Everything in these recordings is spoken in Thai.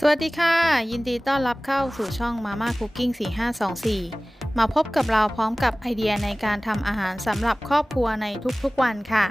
สวัสดีค่ะ ยินดีต้อนรับเข้าสู่ช่อง Mama Cooking 4524 มาพบกับเราพร้อมกับไอเดียในการทำอาหารสำหรับครอบครัวในทุกๆวันค่ะ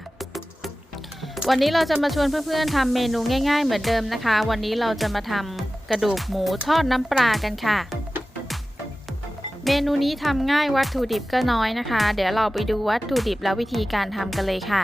วันนี้เราจะมาชวนเพื่อนๆทำเมนูง่าย ๆ เหมือนเดิมนะคะ วันนี้เราจะมาทำกระดูกหมูทอดน้ำปลากันค่ะ เมนูนี้ทำง่ายวัตถุดิบก็น้อยนะคะ เดี๋ยวเราไปดูวัตถุดิบและวิธีการทำกันเลยค่ะ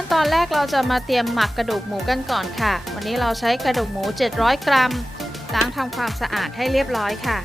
ขั้นตอนแรกเราจะมาเตรียมหมักกระดูกหมูกันก่อนค่ะ วันนี้เราใช้กระดูกหมู 700 กรัม ล้างทำความสะอาดให้เรียบร้อยค่ะ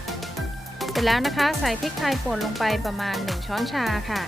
เสร็จแล้วนะคะใส่พริกไทยป่นลงไปประมาณ 1 ช้อนชาค่ะ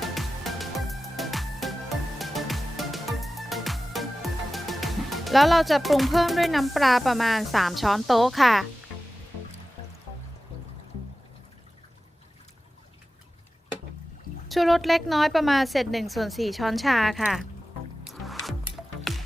แล้วเราจะปรุงเพิ่มด้วยน้ำปลาประมาณ 3 ช้อนโต๊ะค่ะชูรสเล็กน้อยประมาณเศษ1ส่วน4ช้อนชาค่ะ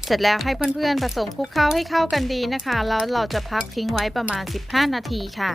เสร็จแล้วให้เพื่อนๆผสมคลุกเคล้าให้เข้ากันดีนะคะ แล้วเราจะพักทิ้งไว้ประมาณ 15 นาทีค่ะ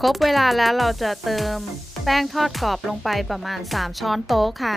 ครบเวลาแล้วเราจะเติมแป้งทอดกรอบลงไปประมาณ 3 ช้อนโต๊ะค่ะ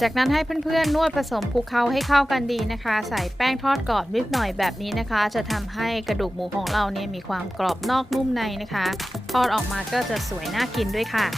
จากนั้นให้เพื่อนๆนวดผสมคลุกเคล้าให้เข้ากันดีนะคะ ใส่แป้งทอดกรอบนิดหน่อยแบบนี้นะคะ จะทำให้กระดูกหมูของเราเนี่ยมีความกรอบนอกนุ่มในนะคะ ทอดออกมาก็จะสวยน่ากินด้วยค่ะ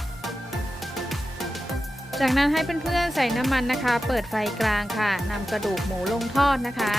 จากนั้นให้เพื่อนๆใส่น้ำมันนะคะ เปิดไฟกลางค่ะนำกระดูกหมูลงทอดนะคะ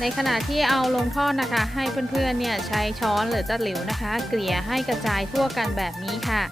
ในขณะที่เอาลงทอดนะคะ ให้เพื่อนๆเนี่ยใช้ช้อนหรือตะหลิวนะคะ เกลี่ยให้กระจายทั่วกันแบบนี้ค่ะ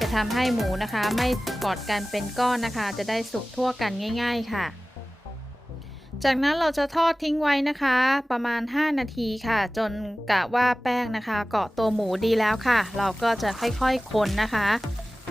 จะทำให้หมูนะคะ ไม่กอดกันเป็นก้อนนะคะ จะได้สุกทั่วกันง่าย ๆค่ะจากนั้นเราจะทอดทิ้งไว้นะคะ ประมาณ 5 นาทีค่ะ จนกะว่าแป้งนะคะ เกาะตัวหมูดีแล้วค่ะ เราก็จะค่อยๆคนนะคะ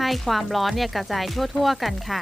ให้ความร้อนเนี่ยกระจายทั่ว ๆ กันค่ะ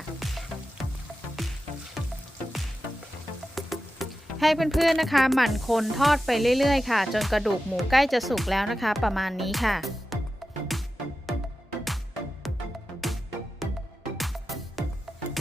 ให้เพื่อนๆนะคะหมั่นคนทอดไปเรื่อยๆ ค่ะ จนกระดูกหมูใกล้จะสุกแล้วนะคะ ประมาณนี้ค่ะ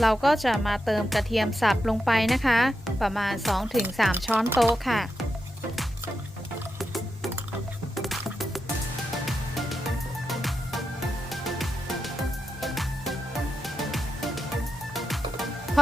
เราก็จะมาเติมกระเทียมสับลงไปนะคะ ประมาณ 2-3 ช้อนโต๊ะค่ะ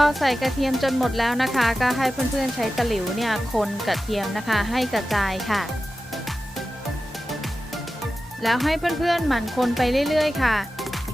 พอใส่กระเทียมจนหมดแล้วนะคะ ก็ให้เพื่อนๆใช้ตะหลิวเนี่ยคนกระเทียมนะคะให้กระจายค่ะ แล้วให้เพื่อนๆหมั่นคนไปเรื่อยๆ ค่ะ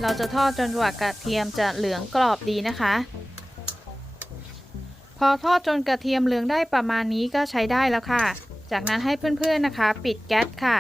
เราจะทอดจนกว่ากระเทียมจะเหลืองกรอบดีนะคะ พอทอดจนกระเทียมเหลืองได้ประมาณนี้ก็ใช้ได้แล้วค่ะ จากนั้นให้เพื่อนๆนะคะ ปิดแก๊สค่ะ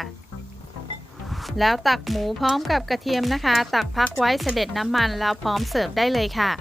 แล้วตักหมูพร้อมกับกระเทียมนะคะ ตักพักไว้เสด็จน้ำมันแล้วพร้อมเสิร์ฟได้เลยค่ะ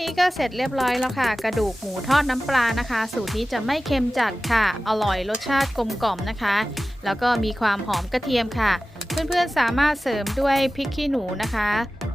นี้ก็เสร็จเรียบร้อยแล้วค่ะ กระดูกหมูทอดน้ำปลานะคะ สูตรนี้จะไม่เค็มจัดค่ะ อร่อยรสชาติกลมกล่อมนะคะ แล้วก็มีความหอมกระเทียมค่ะ เพื่อนๆสามารถเสริมด้วยพริกขี้หนูนะคะ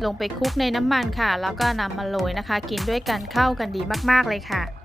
ลงไปคลุกในน้ำมันค่ะ แล้วก็นำมาโรยนะคะ กินด้วยกันเข้ากันดีมากๆเลยค่ะ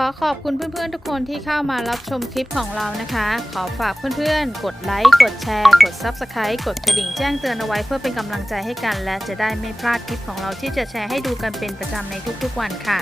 ขอขอบคุณเพื่อนๆทุกคนที่เข้ามารับชมคลิปของเรานะคะ ขอฝากเพื่อนๆ กดไลค์กดแชร์ กด Subscribe กดกระดิ่งแจ้งเตือนเอาไว้เพื่อเป็นกำลังใจให้กัน และจะได้ไม่พลาดคลิปของเราที่จะแชร์ให้ดูกันเป็นประจำในทุกๆวันค่ะ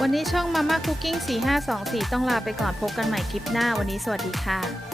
วันนี้ช่องมาม่าคุกกิ้ง 4524 ต้องลาไปก่อนพบกันใหม่คลิปหน้าวันนี้สวัสดีค่ะ